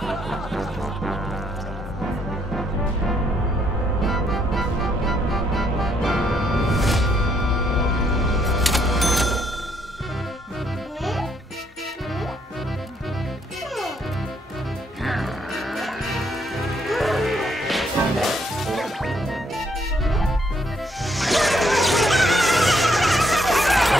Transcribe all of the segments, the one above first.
Thank you.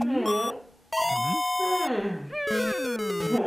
Hum. Hum. hum.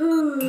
Hmm.